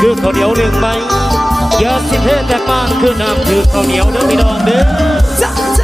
คือข้าวเหนียวหนึ่งใบอย่าสิเทแต่ปานคือน้ำคือข้าวเหนียวเด้อพี่น้องเด้อ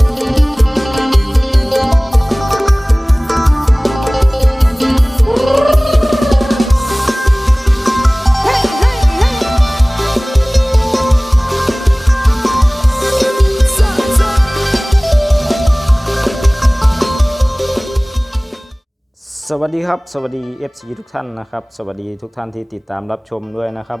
สวัสดีครับ สวัสดี FC ทุกท่านนะครับ สวัสดีทุกท่านที่ติดตามรับชมด้วยนะครับ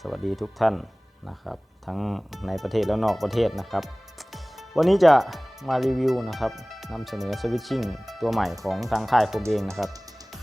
สวัสดีทุกท่านนะครับ ทั้งในประเทศและนอกประเทศนะครับ วันนี้จะมารีวิวนะครับนำเสนอสวิตชิ่งตัวใหม่ของทางค่ายผมเองนะครับ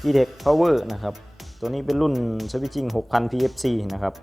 g t e c Power นะครับ ตัวนี้เป็นรุ่นสวิตชิ่ง6,000 PFC นะครับ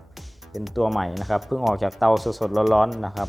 เป็นตัวใหม่นะครับเพิ่งออกจากเตาสดๆร้อนๆนะครับ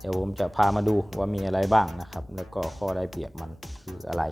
เดี๋ยวผมจะพามาดูว่ามีอะไรบ้างนะครับ แล้วก็ข้อได้เปรียบมันคืออะไร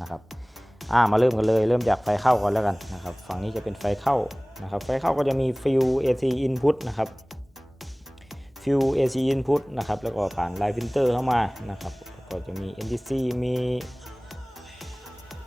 นะครับ อ่ามาเริ่มกันเลย เริ่มจากไฟเข้าก่อนแล้วกันนะครับฝั่งนี้จะเป็นไฟเข้านะครับไฟเข้าก็จะมีฟิว AC input นะครับฟิว AC input นะครับแล้วก็ผ่านไลน์พิมเตอร์เข้ามานะครับก็จะมี NTC มี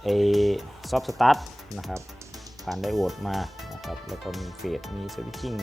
ไอซอฟต์สตาร์ทนะครับผ่านไดโอดมานะครับแล้วก็มีเฟสมีสวิตชิ่ง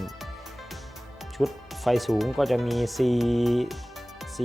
ชุดไฟสูงก็จะมี C C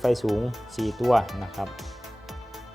ไฟสูง 4 ตัวนะครับ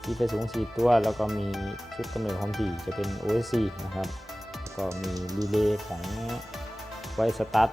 C ไฟสูง 4 ตัว แล้วก็มีชุดกำเนิดความถี่จะเป็น OSC นะครับ ก็มีรีเลย์ของไวสตาร์ท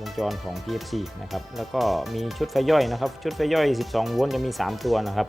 วงจรของ PFC นะครับ แล้วก็มีชุดไฟย่อยนะครับ ชุดไฟย่อย 12 โวลต์จะมี 3 ตัวนะครับ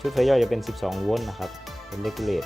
ชุดไฟย่อยจะเป็น 12 โวลต์นะครับ เป็นเลกูเลต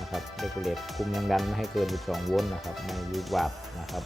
นะครับเลกูเลตคุมแรงดันไม่ให้เกิน 12 โวลต์นะครับไม่วูบวาบนะครับ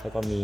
แล้วก็มี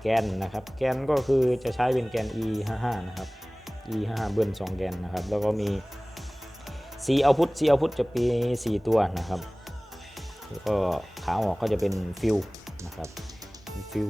แกนนะครับ แกนก็คือจะใช้เป็นแกน e 5 5 นะครับ e 5 5 เบิ้ล2แกนนะครับ แล้วก็มี C output C output จะมี4ตัวนะครับแล้วก็ขาออกก็จะเป็นฟิวนะครับฟิว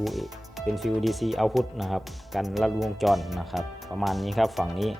เป็นฟิว DC output นะครับกันรัดวงจรนะครับ ประมาณนี้ครับฝั่งนี้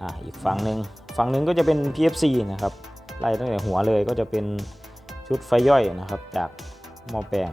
อ่าอีกฝั่งหนึ่งฝั่งหนึ่งก็จะเป็น PFC นะครับไล่ตั้งแต่หัวเลยก็จะเป็นชุดไฟย่อยนะครับ จากหม้อแปลง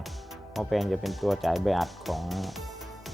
หม้อแปลงจะเป็นตัวจ่ายใบอัดของ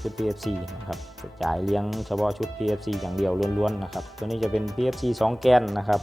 ชุด PFC นะครับจ่ายเลี้ยงเฉพาะชุด PFC อย่างเดียวล้วนๆนะครับ ตัวนี้จะเป็น PFC 2 แกนนะครับ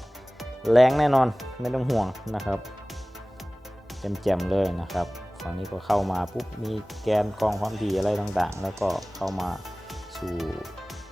แรงแน่นอนไม่ต้องห่วงนะครับแจ่มๆเลยนะครับฝั่งนี้ก็เข้ามาปุ๊บมีแกนกองความถี่อะไรต่างๆ แล้วก็เข้ามาสู่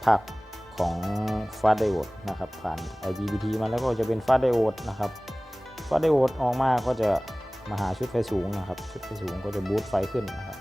ภาคของฟาสไดโอดนะครับผ่าน IGBT มาแล้วก็จะเป็นฟาสไดโอดนะครับฟาสไดโอดออกมาก็จะมาหาชุดไฟสูงนะครับ ชุดไฟสูงก็จะบูตไฟขึ้นนะครับ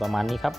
ประมาณนี้ครับ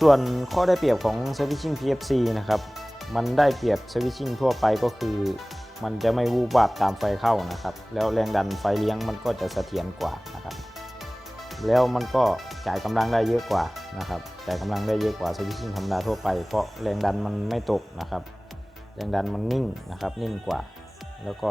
ส่วนข้อได้เปรียบของ Switching PFC นะครับ มันได้เปรียบ Switching ทั่วไปก็คือ มันจะไม่วูบวาบตามไฟเข้านะครับ แล้วแรงดันไฟเลี้ยงมันก็จะเสถียรกว่านะครับ แล้วมันก็จ่ายกำลังได้เยอะกว่านะครับจ่ายกำลังได้เยอะกว่า Switching ธรรมดาทั่วไป เพราะแรงดันมันไม่ตกนะครับ แรงดันมันนิ่งนะครับ นิ่งกว่า แล้วก็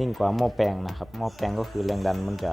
นิ่งกว่าหม้อแปลงนะครับ หม้อแปลงก็คือแรงดันมันจะ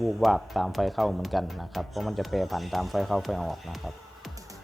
วูบวาบตามไฟเข้าเหมือนกันนะครับ เพราะมันจะแปรผันตามไฟเข้าไฟออกนะครับ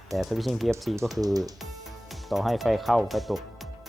แต่ Switching PFC ก็คือ ต่อให้ไฟเข้าไฟตก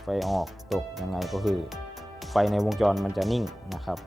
ไฟออกตกยังไงก็คือ ไฟในวงจรมันจะนิ่งนะครับ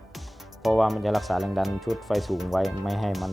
เพราะว่ามันจะรักษาแรงดันชุดไฟสูงไว้ไม่ให้มัน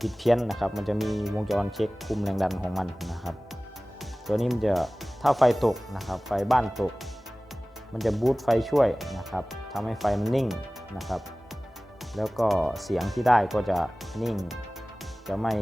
ผิดเพี้ยนนะครับ มันจะมีวงจรเช็คคุมแรงดันของมันนะครับ ตัวนี้มันจะถ้าไฟตกนะครับ ไฟบ้านตก มันจะบูตไฟช่วยนะครับทำให้ไฟมันนิ่งนะครับ แล้วก็เสียงที่ได้ก็จะนิ่ง จะไม่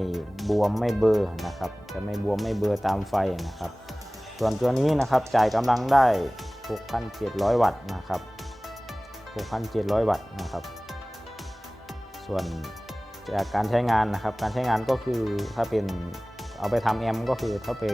บวมไม่เบอร์นะครับ จะไม่บวมไม่เบลอตามไฟนะครับ ส่วนตัวนี้นะครับจ่ายกำลังได้ 6,700 วัตต์นะครับ 6,700 วัตต์นะครับ ส่วนจากการใช้งานนะครับการใช้งานก็คือถ้าเป็นเอาไปทำแอมก็คือถ้าไป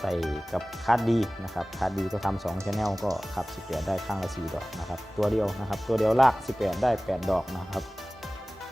ใส่กับคาร์ดดีนะครับคาร์ดดีก็ทำ2 channel ก็ขับ 18 ได้ข้างละ 4 ดอกนะครับ ตัวเดียวนะครับ ตัวเดียวลาก 18 ได้ 8 ดอกนะครับ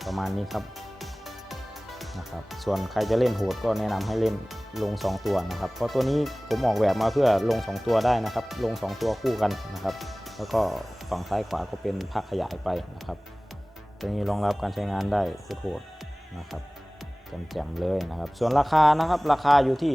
ประมาณนี้ครับนะครับ ส่วนใครจะเล่นโหดก็แนะนำให้เล่น ลง 2 ตัวนะครับ เพราะตัวนี้ผมออกแบบมาเพื่อลง 2 ตัวได้นะครับ ลง 2 ตัวคู่กันนะครับ แล้วก็ฝั่งซ้ายขวาก็เป็นภาคขยายไปนะครับ ตัวนี้รองรับการใช้งานได้โหดนะครับแจ่มๆเลยนะครับ ส่วนราคานะครับราคาอยู่ที่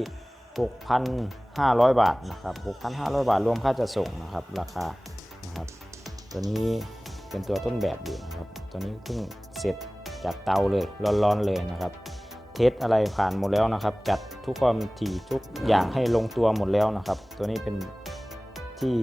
6,500 บาทนะครับ 6,500 บาทรวมค่าจัดส่งนะครับ ราคานะครับ ตัวนี้เป็นตัวต้นแบบอยู่นะครับ ตัวนี้เพิ่งเสร็จจากเตาเลยร้อนๆเลยนะครับ ทสอะไรผ่านหมดแล้วนะครับ จัดทุกความถี่ทุกอย่างให้ลงตัวหมดแล้วนะครับ ตัวนี้เป็นที่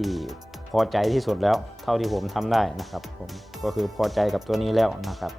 พอใจที่สุดแล้ว เท่าที่ผมทำได้นะครับ ผมก็คือพอใจกับตัวนี้แล้วนะครับ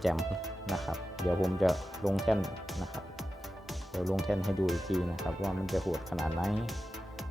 แจ่มๆนะครับ เดี๋ยวผมจะลงแท่นนะครับ เดี๋ยวลงแท่นให้ดูอีกทีนะครับ ว่ามันจะโหดขนาดไหน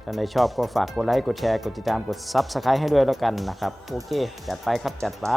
ถ้าในชอบก็ฝากกดไลค์กดแชร์กดติดตามกด Subscribe ให้ด้วยแล้วกันนะครับ โอเค จัดไปครับจัดไป